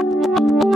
Música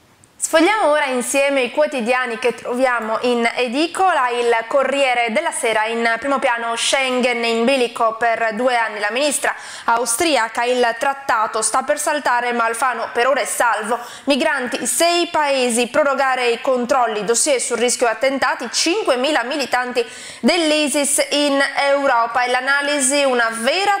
Sfogliamo ora insieme i quotidiani che troviamo in edicola, il Corriere della Sera in primo piano Schengen in bilico per due anni, la ministra austriaca, il trattato sta per saltare ma Alfano per ora è salvo, migranti sei paesi, prorogare i controlli, dossier sul rischio attentati, 5.000 militanti dell'ISIS in Europa. E l'analisi una vera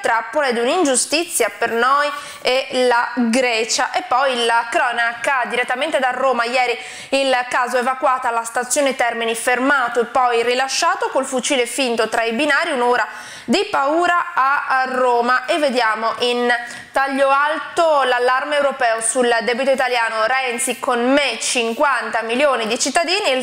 trappola ed un'ingiustizia per noi e la Grecia. E poi la cronaca direttamente da Roma Roma. Ieri il caso evacuato alla stazione Termini fermato e poi rilasciato col fucile finto tra i binari. Un'ora di paura a Roma. E vediamo in taglio alto l'allarme europeo sul debito italiano. Renzi con me 50 milioni di cittadini. Il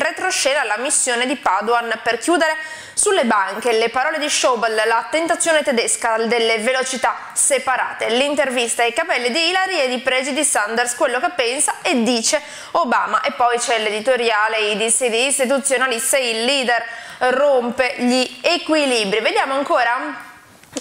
retroscena alla missione di Paduan per chiudere sulle banche, le parole di Schauble, la tentazione tedesca delle velocità separate, l'intervista ai capelli di Hillary e di pregi di Sanders, quello che pensa e dice Obama. E poi c'è l'editoriale, i dissidi istituzionalisti, il leader rompe gli equilibri. Vediamo ancora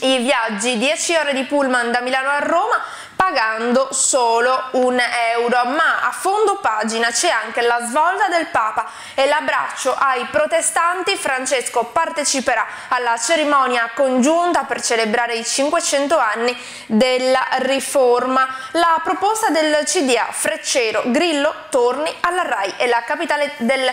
i viaggi, 10 ore di pullman da Milano a Roma, pagando solo un euro. Ma a fondo pagina c'è anche la svolta del Papa e l'abbraccio ai protestanti. Francesco parteciperà alla cerimonia congiunta per celebrare i 500 anni della riforma. La proposta del CDA Freccero Grillo torni alla RAI è la capitale del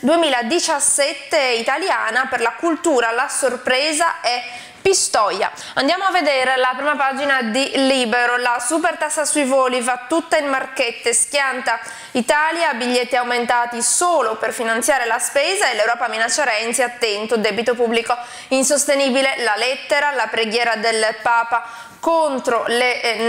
2017 italiana per la cultura. La sorpresa è Pistoia. Andiamo a vedere la prima pagina di Libero, la super tassa sui voli va tutta in marchette, schianta Italia, biglietti aumentati solo per finanziare la spesa e l'Europa minaccia Renzi, attento, debito pubblico insostenibile, la lettera, la preghiera del Papa contro le eh,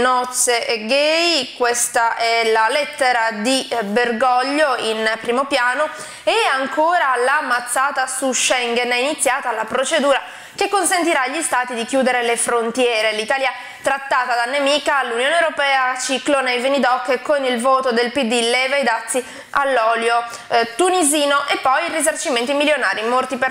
nozze gay, questa è la lettera di eh, Bergoglio in primo piano. E ancora la mazzata su Schengen, è iniziata la procedura che consentirà agli stati di chiudere le frontiere. L'Italia trattata da nemica all'Unione Europea ciclone i venidoc con il voto del PD leva i dazi all'olio eh, tunisino e poi risarcimenti milionari morti per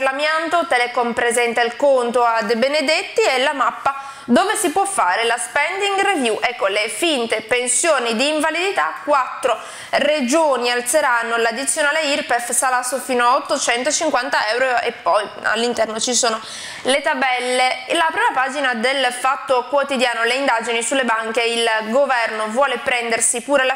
l'amianto, Telecom presenta il conto a De Benedetti e la mappa dove si può fare la spending review. Ecco, le finte pensioni di invalidità, quattro regioni alzeranno l'addizionale IRPEF salasso fino a 850 euro e poi all'interno ci sono le tabelle. La prima pagina del Fatto Quotidiano, le indagini sulle banche, il governo vuole prendersi pure la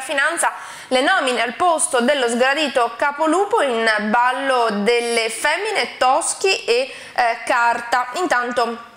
finanza, le nomine al posto dello sgradito capolupo in ballo delle femmine Toschi e eh, Carta. Intanto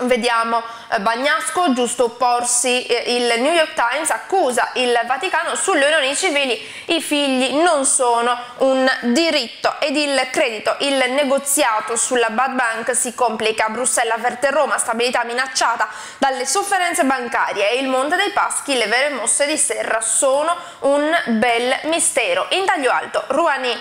Vediamo. Eh, Bagnasco, giusto opporsi, eh, il New York Times accusa il Vaticano sulle unioni civili, i figli non sono un diritto ed il credito, il negoziato sulla Bad Bank si complica, Bruxelles avverte Roma, stabilità minacciata dalle sofferenze bancarie. E il Monte dei Paschi, le vere mosse di Serra sono un bel mistero. In taglio alto, Rouhani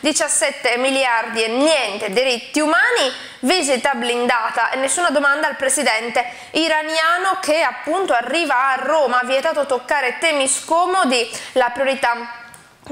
17 miliardi e niente diritti umani, visita blindata. E nessuna domanda al presidente iraniano che appunto arriva a Roma, ha vietato toccare temi scomodi, la priorità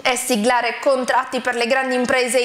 è siglare contratti per le grandi imprese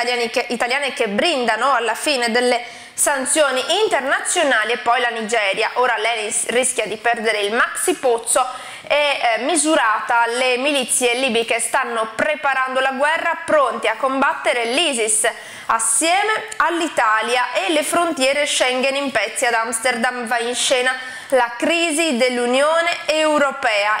che, italiane che brindano alla fine delle sanzioni internazionali e poi la Nigeria. Ora lei rischia di perdere il maxi pozzo è eh, misurata le milizie libiche stanno preparando la guerra pronti a combattere l'ISIS assieme all'Italia e le frontiere Schengen in pezzi ad Amsterdam va in scena la crisi dell'Unione Europea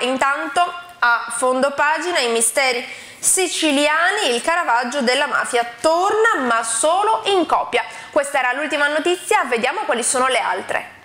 intanto a fondo pagina i misteri siciliani il Caravaggio della mafia torna ma solo in copia questa era l'ultima notizia vediamo quali sono le altre